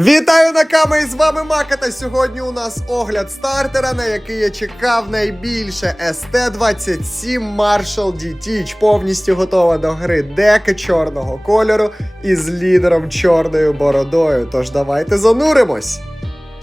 Вітаю Наками! І з вами Мака. Та сьогодні у нас огляд стартера, на який я чекав найбільше. ST27 Marshall DT. Повністю готова до гри дека чорного кольору із лідером чорною бородою. Тож давайте зануримось.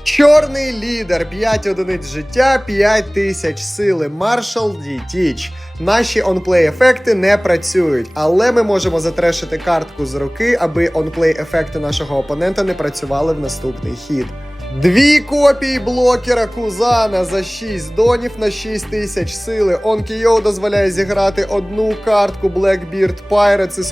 Чорний лідер, 5 одиниць життя, 5 тисяч сили. Маршал Дітіч. Наші онплей ефекти не працюють, але ми можемо затрешити картку з руки, аби онплей ефекти нашого опонента не працювали в наступний хід. Дві копії блокера Кузана за 6 донів на 6 тисяч сили. Онкіо дозволяє зіграти одну картку Blackbeard Pirates із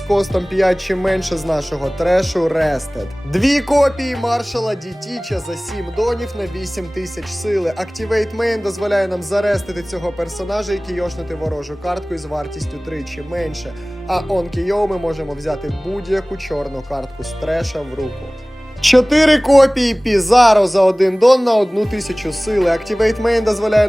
костом 5 чи менше з нашого трешу Rested. Дві копії маршала Дітіча за 7 донів на 8 тисяч сили. Activate Main дозволяє нам зарестити цього персонажа і кійошнути ворожу картку із вартістю 3 чи менше. А Онкіо ми можемо взяти будь-яку чорну картку з треша в руку. Чотири копії Пізаро за один дон на одну тисячу сили. Activate Main дозволяє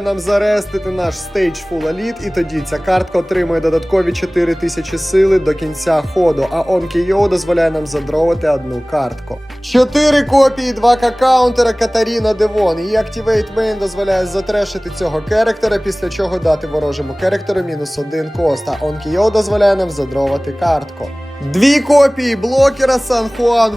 нам зарестити наш Stage Full Elite, і тоді ця картка отримує додаткові 4 тисячі сили до кінця ходу, а Онкіо дозволяє нам задровити одну картку. Чотири копії 2К каунтера Катаріна Девон. Її Activate Main дозволяє затрешити цього керектора, після чого дати ворожому керектору мінус один кост, а Онкіо дозволяє нам задровати картку. Дві копії блокера Сан Хуан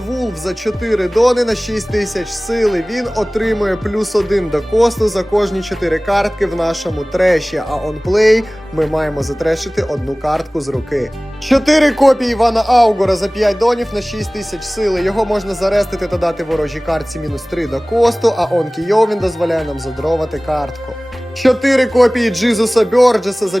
Вулф за 4 дони на 6 тисяч сили. Він отримує плюс 1 до косту за кожні 4 картки в нашому треші. А онплей ми маємо затрешити одну картку з руки. 4 копії Івана Аугора за 5 донів на 6 тисяч сили. Його можна зарестити та дати ворожій картці мінус 3 до косту, а Онкійо він дозволяє нам задровати картку. Чотири копії Джизуса Бьорджеса за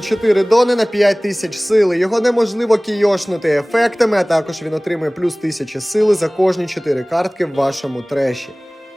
4 дони на 5 тисяч сили. Його неможливо кійошнути ефектами, а також він отримує плюс 1000 сили за кожні 4 картки в вашому треші.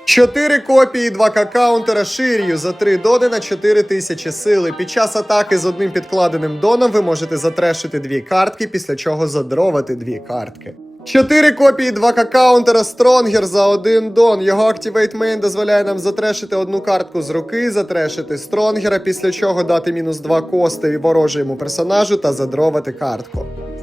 Чотири копії 2К каунтера Ширію за 3 дони на 4 тисячі сили. Під час атаки з одним підкладеним доном ви можете затрешити дві картки, після чого задровати дві картки. Чотири копії 2К каунтера Стронгер за один дон. Його Activate Main дозволяє нам затрешити одну картку з руки, затрешити Стронгера, після чого дати мінус 2 кости ворожому персонажу та задровати картку.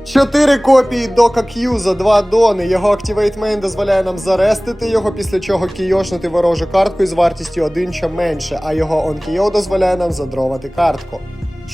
Чотири копії Дока Q за 2 дони. Його Activate Main дозволяє нам зарестити його, після чого кійошнути ворожу картку із вартістю 1 чи менше, а його онкіо дозволяє нам задровати картку.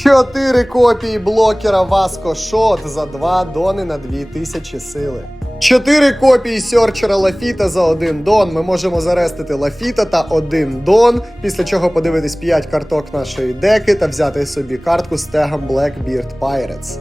Чотири копії блокера Васко Шот за 2 дони на 2000 сили. Чотири копії Сьорчера Лафіта за один дон. Ми можемо зарестити Лафіта та один дон, після чого подивитись 5 карток нашої деки та взяти собі картку з тегом Blackbeard Pirates.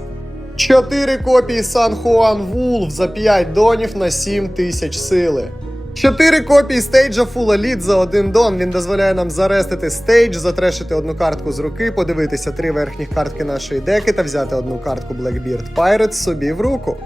Чотири копії Сан Хуан Вулф за 5 донів на 7 тисяч сили. Чотири копії стейджа Full Elite за один дон. Він дозволяє нам зарестити стейдж, затрешити одну картку з руки, подивитися три верхніх картки нашої деки та взяти одну картку Blackbeard Pirates собі в руку.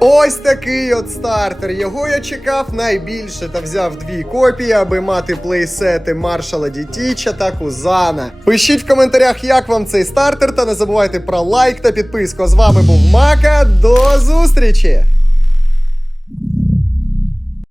Ось такий от стартер. Його я чекав найбільше та взяв дві копії, аби мати плейсети Маршала Дітіча та Кузана. Пишіть в коментарях, як вам цей стартер, та не забувайте про лайк та підписку. З вами був Мака. До зустрічі!